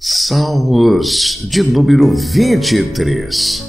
Salmos de número 23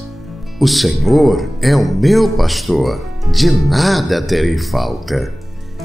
O Senhor é o meu pastor, de nada terei falta.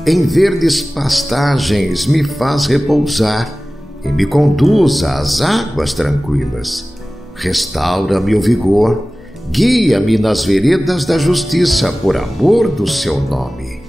Em verdes pastagens me faz repousar e me conduz às águas tranquilas. Restaura-me o vigor, guia-me nas veredas da justiça por amor do seu nome.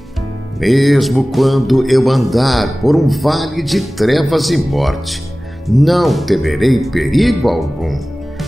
Mesmo quando eu andar por um vale de trevas e morte, não temerei perigo algum,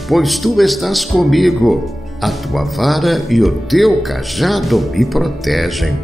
pois tu estás comigo, a tua vara e o teu cajado me protegem.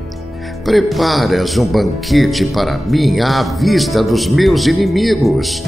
Preparas um banquete para mim à vista dos meus inimigos.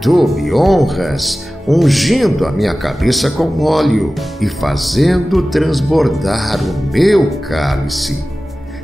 Tu me honras, ungindo a minha cabeça com óleo e fazendo transbordar o meu cálice.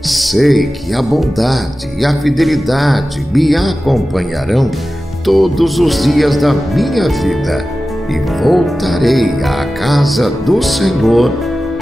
Sei que a bondade e a fidelidade me acompanharão todos os dias da minha vida e voltarei à casa do Senhor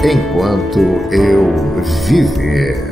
enquanto eu viver.